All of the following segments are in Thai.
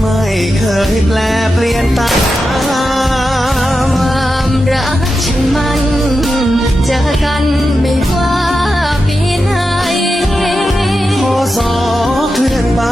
ไม่เคยแปลเปลี่ยนตามความรักฉันมันเจอกันไม่ว่าปีไหนพอสอเคลื่อนไป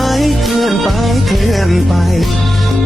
เคลื่อนไป เคลื่อนไป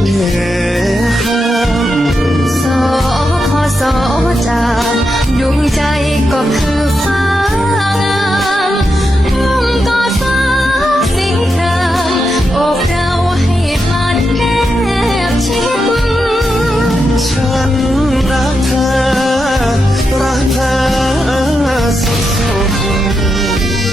เหลือห้ามสอขอสอจากดวง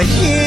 but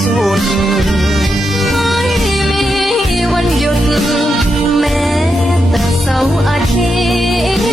สุดไม่มีวันหยุด แม้แต่เสาร์อาทิตย์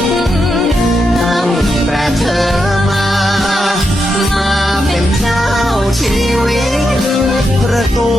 ตั้งแต่เธอมา มาเป็นเจ้าชีวิต ประตู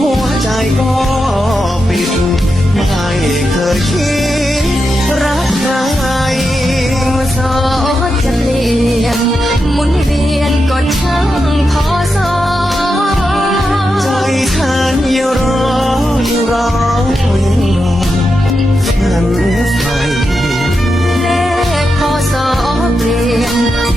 หัวใจก็ปิด ไม่เคยคิด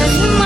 Just